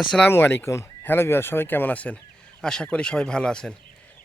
আসসালামু আলাইকুম। হ্যালো বিয়ার্স সবাই কেমন আছেন? আশা করি সবাই ভালো আছেন।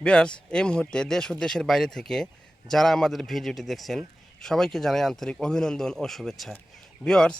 বিয়ার্স এই মুহূর্তে দেশ ও দেশের বাইরে থেকে যারা আমাদের ভিডিওটি দেখছেন, সবাইকে জানাই আন্তরিক অভিনন্দন ও শুভেচ্ছা। বিয়ার্স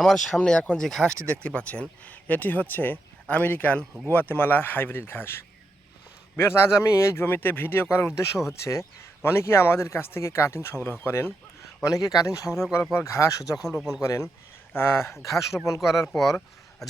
আমার সামনে এখন যে ঘাসটি দেখতে পাচ্ছেন, এটি হচ্ছে আমেরিকান গুয়াতেমালা হাইব্রিড ঘাস। বিয়ার্স আজ আমি এই জমিতে ভিডিও করার উদ্দেশ্য হচ্ছে, অনেকেই আমাদের কাছ থেকে কাটিং সংগ্রহ করেন। অনেকে কাটিং সংগ্রহ করার পর ঘাস যখন রোপণ করেন ঘাস রোপণ করার পর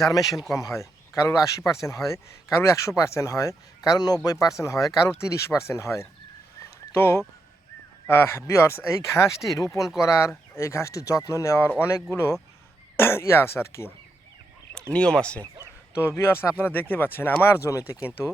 জার্মেশন কম হয়, কারোর আশি পার্সেন্ট হয়, কারোর একশো পার্সেন্ট হয়, কারোর নব্বই পার্সেন্ট হয়, কারোর তিরিশ পার্সেন্ট হয়। তো বিয়ার্স এই ঘাসটি রোপণ করার, এই ঘাসটির যত্ন নেওয়ার অনেকগুলো ইয়ে আছে আর কি নিয়ম আছে। তো বিয়ার্স আপনারা দেখতে পাচ্ছেন, আমার জমিতে কিন্তু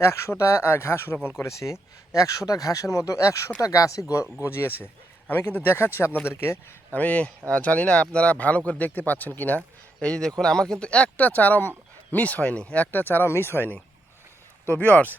একশোটা ঘাস রোপণ করেছি, একশোটা ঘাসের মধ্যে একশোটা গাছই গজিয়েছে। আমি কিন্তু দেখাচ্ছি আপনাদেরকে। আমি জানি না আপনারা ভালো করে দেখতে পাচ্ছেন কি না এই যে দেখুন, আমার কিন্তু একটা চারাও মিস হয়নি, একটা চারাও মিস হয়নি। তো বিয়ার্স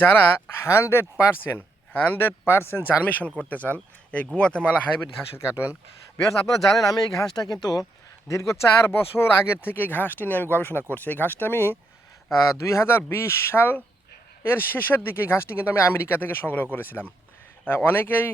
যারা hundred percent hundred percent germination করতে চান, এই গুয়াতেমালা হাইব্রিড ঘাসের কার্টন বিয়ার্স আপনারা জানেন আমি এই ঘাসটা কিন্তু দীর্ঘ চার বছর আগের থেকে এই ঘাসটি নিয়ে আমি গবেষণা করছি। এই ঘাসটা আমি দুই হাজার বিশ সাল এর শেষের দিকে এই ঘাসটি কিন্তু আমি আমেরিকা থেকে সংগ্রহ করেছিলাম। অনেকেই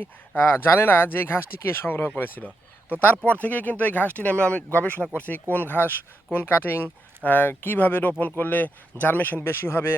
জানে না যে ঘাসটি কে সংগ্রহ করেছিল। তো তারপর থেকেই কিন্তু এই ঘাসটি নিয়ে আমি গবেষণা করছি, কোন ঘাস, কোন কাটিং কীভাবে রোপণ করলে জার্মেশন বেশি হবে।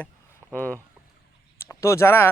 তো যারা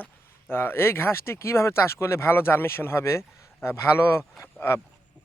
এই ঘাসটি কীভাবে চাষ করলে ভালো জার্মেশন হবে ভালো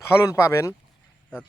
ফলন পাবেন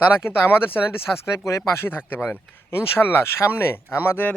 তারা কিন্তু আমাদের চ্যানেলটি সাবস্ক্রাইব করে পাশেই থাকতে পারেন। ইনশাল্লাহ সামনে আমাদের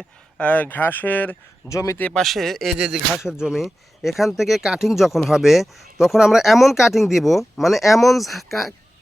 ঘাসের জমিতে পাশে, এই যে যে ঘাসের জমি, এখান থেকে কাটিং যখন হবে, তখন আমরা এমন কাটিং দিব মানে এমন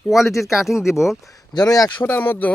কোয়ালিটির কাটিং দিব যেন একশোটার মধ্যে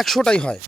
একশোটাই হয়।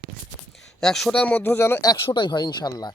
একশোটার মধ্যে যেন একশোটাই হয় ইনশাল্লাহ।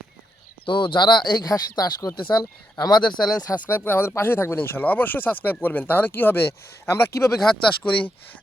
তো যারা এই ঘাস চাষ করতে চান, আমাদের চ্যানেল সাবস্ক্রাইব করে আমাদের পাশেই থাকবেন ইনশাল্লাহ। অবশ্যই সাবস্ক্রাইব করবেন। তাহলে কি হবে? আমরা কীভাবে ঘাস চাষ করি?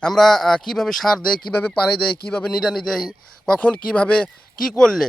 আমরা কীভাবে সার দেই, কীভাবে পানি দেই, কীভাবে নিড়ানি দেই, কখন কীভাবে কি করলে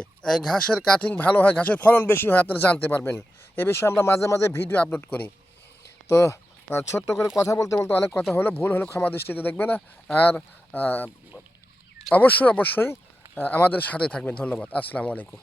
ঘাসের কাটিং ভালো হয়, ঘাসের ফলন বেশি হয়, আপনারা জানতে পারবেন। এ বিষয়ে আমরা মাঝে মাঝে ভিডিও আপলোড করি। তো ছোট্ট করে কথা বলতে বলতে অনেক কথা হলো, ভুল হলো ক্ষমা দৃষ্টিতে দেখবে না। আর অবশ্যই অবশ্যই আমাদের সাথে থাকবেন। ধন্যবাদ। আসসালামু আলাইকুম।